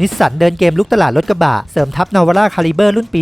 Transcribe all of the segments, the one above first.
นิสสันเดินเกมลุกตลาดรถกระบะ เสริมทัพนาวาร่าคาลิเบอร์รุ่นปี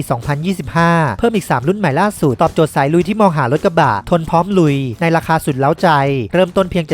2025 เพิ่มอีก 3 รุ่นใหม่ล่าสุด ตอบโจทย์สายลุยที่มองหารถกระบะ ทนพร้อมลุย ในราคาสุดเล้าใจ เริ่มต้นเพียง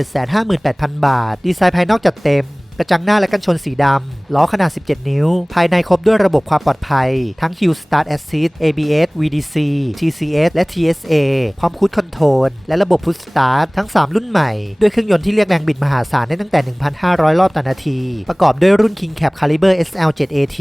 758,000 บาท ดีไซน์ภายนอกจัดเต็ม กระจังหน้าและกันชนสีดำ ล้อขนาด 17 นิ้ว ภายในครบด้วยระบบความปลอดภัย ทั้ง Q Start Assist ABS VDC TCS และ TSA พร้อมคูดคอนโทรลและระบบ Push Start ทั้ง 3 รุ่นใหม่ ด้วยเครื่องยนต์ที่เรียกแรงบิดมหาศาลได้ตั้งแต่ 1,500 รอบต่อนาที ประกอบด้วยรุ่น King Cab Caliber SL 7 AT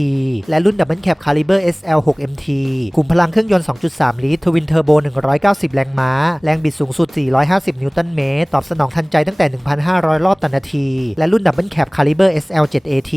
และรุ่น Double Cab Caliber SL 6 MT ขุมพลังเครื่องยนต์ 2.3 ลิตร Twin Turbo 190 แรงม้า แรงบิดสูงสุด 450 นิวตันเมตร ตอบสนองทันใจตั้งแต่ 1,500 รอบต่อนาที และรุ่น Double Cab Caliber SL 7 AT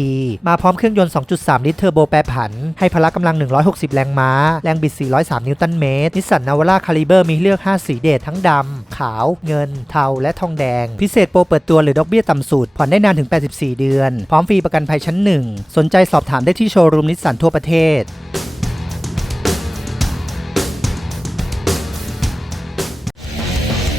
มาพร้อมเครื่องยนต์ 2.3 ลิตรเทอร์โบแปรผัน ให้พละกำลัง 160 แรงม้า แรงบิด 403 นิวตันเมตร นิสสันนาวาร่าคาลิเบอร์มีเลือก 5 สีเดททั้งดำ ขาว เงิน เทา และทองแดง พิเศษโปรเปิดตัวหรือดอกเบี้ยต่ำสุด ผ่อนได้นานถึง 84 เดือน พร้อมฟรีประกันภัยชั้น 1 สนใจสอบถามได้ที่โชว์รูมนิสสันทั่วประเทศ